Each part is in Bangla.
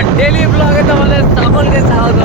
আমার ডেলি ব্লগে তোমাদের সকলকে স্বাগত।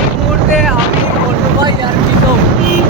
এই মুহূর্তে আমি বন্ধু ভাই আর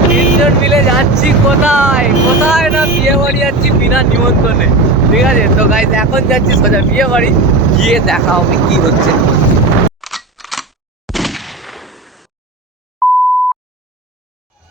তিনজন মিলে যাচ্ছি কোথায়? কোথায় না বিয়ে বাড়ি যাচ্ছি বিনা নিমন্ত্রণে? ঠিক আছে? তো গাইজ এখন যাচ্ছি সোজা বিয়ে বাড়ি গিয়ে দেখা হবে কি হচ্ছে।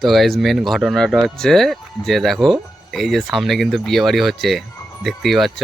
তো গাইজ মেন ঘটনাটা হচ্ছে যে দেখো, এই যে সামনে কিন্তু বিয়ে বাড়ি হচ্ছে, দেখতেই পাচ্ছ।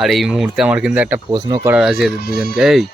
আর এই মুহূর্তে আমার কিন্তু একটা প্রশ্ন করার আছে দুজনকে, এই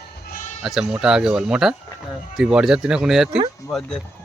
আচ্ছা মোটা আগে বল। মোটা? হ্যাঁ। তুই বরযাত্রী না কোন যাত্রী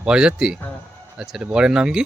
বরযাত্রী? হ্যাঁ। আচ্ছা এটা বরের নাম কি?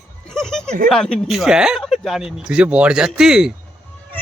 জানিনি হ্যাঁ? জানিনি। তুই যে বরযাত্রী?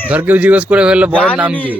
ধর কেউ জিজ্ঞেস করে ফেলল বরের নাম কি?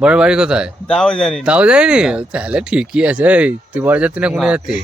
বরের বাড়ি কোথায়? তাও জানিনি। তাও যায়নি তাহলে ঠিকই আছে এই তুই বরযাত্রী না কোন যাত্রী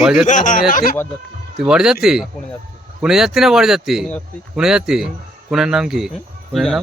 বরযাত্রী না কোন যাত্রী তুই বরযাত্রী? কোনে যাত্রী? না বরযাত্রী? কোনে যাত্রী? কোন যাত্রী কোনের নাম কি? কোনের নাম?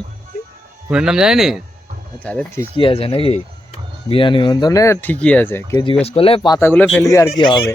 কোনের নাম জানিনি? তাহলে ঠিকই আছে নাকি? বিনা নিমন্ত্রণে ঠিকই আছে। কেউ জিজ্ঞেস করলে পাতাগুলো ফেলবি আর কি হবে।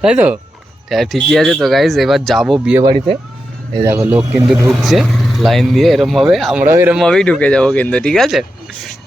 তাই তো? ঠিকই আছে তো গাইজ এবার যাব বিয়ে বাড়িতে। এই দেখো লোক কিন্তু ঢুকছে, লাইন দিয়ে এরম ভাবে আমরাও এরম ভাবেই ঢুকে যাব কিন্তু, ঠিক আছে?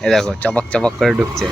এই দেখো চাপাক চাপাক করে ঢুকছে।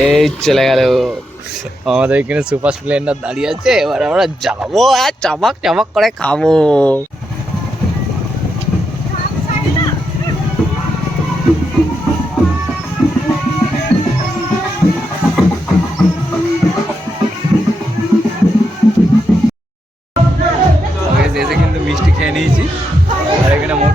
এই চলে গেল। আমাদের এখানে সুপার স্প্লেন্ডার দাঁড়িয়ে আছে, এবার আমরা যাব আর চাপাক চাপাক করে খাব।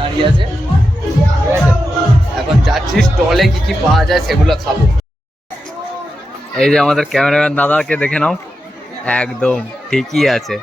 দাঁড়িয়ে আছে। এখন যাচ্ছি স্টলে কি কি পাওয়া যায় সেগুলো খাব। এই যে আমাদের ক্যামেরাম্যান দাদাকে দেখে নাও। একদম ঠিকই আছে।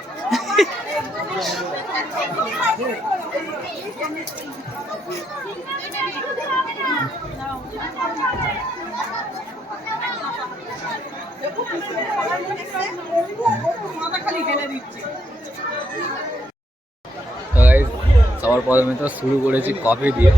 তো সবার প্রথমে তো শুরু করেছি কফি দিয়ে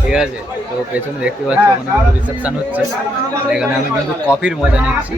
ঠিক আছে? তো পেছনে দেখতে পাচ্ছি ওখানে কিন্তু রিসেপশন হচ্ছে। এখানে আমি কিন্তু কফির মজা নিচ্ছি।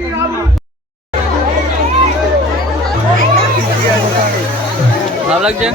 ভালো লাগছে।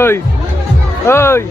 ওই ওই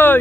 ওই।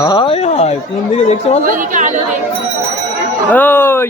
হাই হাই কোন দিকে দেখছ আলো ওই।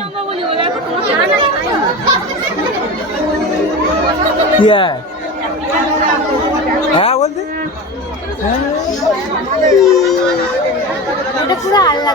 হ্যাঁ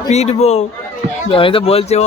পিটবো। আমি তো বলছি ও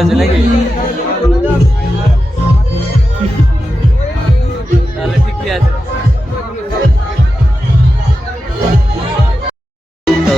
আছে নাকি? তাহলে ঠিকই আছে। তো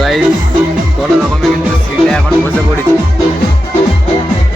কোনো রকমে কিন্তু সিটে এখন বসে পড়েছি।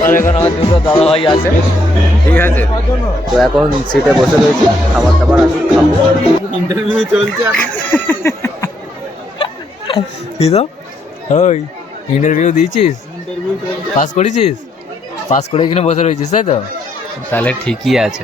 আর এখন আমার দুটো দাদা ভাই আছে। ঠিক আছে? তো এখন সিটে বসে রয়েছি খাবার দাবার খাব। ইন্টারভিউ চলছে। কি তো? ওই ইন্টারভিউ দিয়েছিস? পাস করেছিস? পাস করে এখানে বসে রয়েছিস, তাই তো? তাহলে ঠিকই আছে।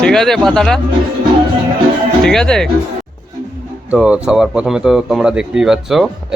ঠিক আছে, পাতাটা? ঠিক আছে? তো সবার প্রথমে তো তোমরা দেখতেই পাচ্ছ,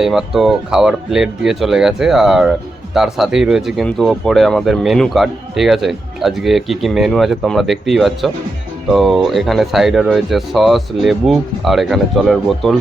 এইমাত্র খাওয়ার প্লেট দিয়ে চলে গেছে, আর তার সাথেই রয়েছে কিন্তু ওপরে আমাদের মেনু কার্ড ঠিক আছে? আজকে কি কি মেনু আছে তোমরা দেখতেই পাচ্ছ। তো এখানে সাইডে রয়েছে সস লেবু, আর এখানে জলের বোতল।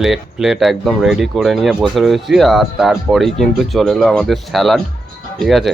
প্লেট প্লেট একদম রেডি করে নিয়ে বসে রয়েছি আর তারপরেই কিন্তু চলে এলো আমাদের স্যালাড ঠিক আছে?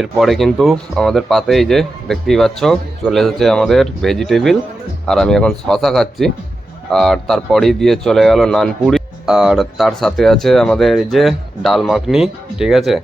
এরপরে কিন্তু আমাদের পাতে এই যে দেখতেই পাচ্ছ, চলে এসেছে আমাদের ভেজিটেবিল আর আমি এখন শশা খাচ্ছি। আর তারপরেই দিয়ে চলে গেল নানপুরি আর তার সাথে আছে আমাদের এই যে ডাল মাখনি, ঠিক আছে?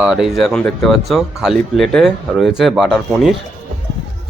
আর এই যে এখন দেখতে পাচ্ছ, খালি প্লেটে রয়েছে বাটার পনির।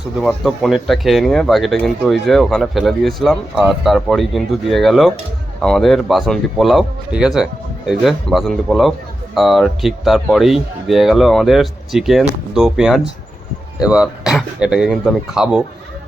শুধুমাত্র পনিরটা খেয়ে নিয়ে, বাকিটা কিন্তু ওই যে ওখানে ফেলে দিয়েছিলাম। আর তারপরেই কিন্তু দিয়ে গেল আমাদের বাসন্তী পোলাও, ঠিক আছে? এই যে বাসন্তী পোলাও। আর ঠিক তারপরেই দিয়ে গেল আমাদের চিকেন দো পেঁয়াজ। এবার এটাকে কিন্তু আমি খাব।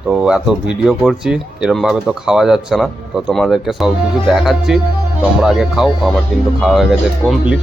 তো এত ভিডিও করছি, এরমভাবে তো খাওয়া যাচ্ছে না। তো তোমাদেরকে সব কিছু দেখাচ্ছি। তোমরা আগে খাও, আমার কিন্তু খাওয়া হয়ে গেছে কমপ্লিট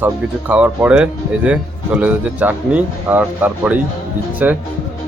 সব কিছু খাওয়ার পরে এই যে চলে এসেছে চাটনি, আর তারপরেই দিচ্ছে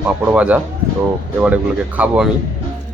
পাঁপড় ভাজা। তো এবার এগুলোকে খাব আমি।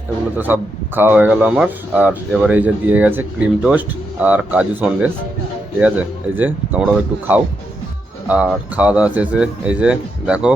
এগুলো তো সব খাওয়া হয়ে গেল আমার। আর এবারে এই যে দিয়ে গেছে ক্রিম টোস্ট আর কাজু সন্দেশ। ঠিক আছে? এই যে তোমরাও একটু খাও। আর খাওয়া দাওয়া শেষে এই যে দেখো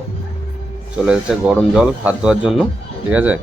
চলে এসেছে গরম জল হাত ধোয়ার জন্য। ঠিক আছে?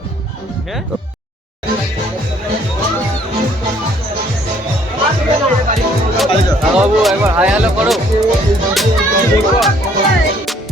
বাবু একবার হাই হ্যালো করো।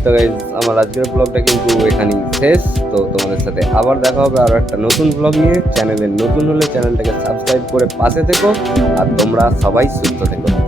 তো গাইজ আমার আজকের ব্লগটা কিন্তু এখানেই শেষ। তো তোমাদের সাথে আবার দেখা হবে আরও একটা নতুন ব্লগ নিয়ে। চ্যানেলে নতুন হলে চ্যানেলটাকে সাবস্ক্রাইব করে পাশে থেকো। আর তোমরা সবাই সুস্থ থেকো।